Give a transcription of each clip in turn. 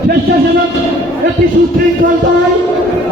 স্বেচ্ছাসেবক একটি সুশৃঙ্খল দল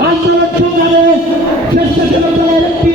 আন্দোলন সংগ্রামে স্বেচ্ছাসেবক দলের একটি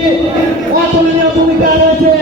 অতুলনীয় ভূমিকা রয়েছে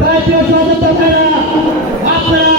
তাই প্রিয় সহযোদ্ধারা আপনারা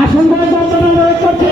আসন্ন বর্তমান রয়ে করছে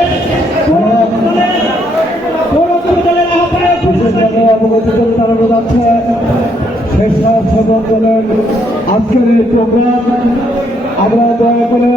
অবগত করে জানানো যাচ্ছে স্বেচ্ছাসেবক দলের আজকের এই প্রোগ্রাম, আমরা দয়া করে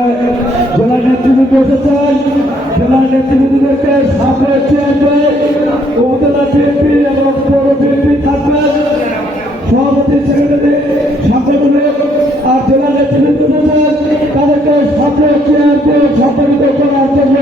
জেলা নেতৃবৃন্দ এসেছেন জেলা নেতৃবৃন্দদেরকে সামনে চেয়ারম্যান উপজেলা বিএনপি এবং পৌর বিএনপি থাকবেন সভাপতি সেক্রেটারি সাংগঠনিক আর জেলা নেতৃবৃন্দ তাদেরকে সামনে চেয়ারকে সম্পাদিত করার জন্য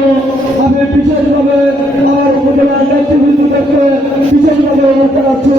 আমি বিশেষভাবে আমার নেতৃবৃন্দদেরকে বিশেষভাবে অনুরোধ জানাচ্ছি।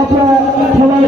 আপনারা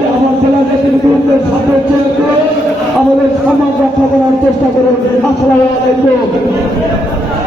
আমাদের সমাজ রক্ষা করার চেষ্টা করুন। আসসালামু আলাইকুম।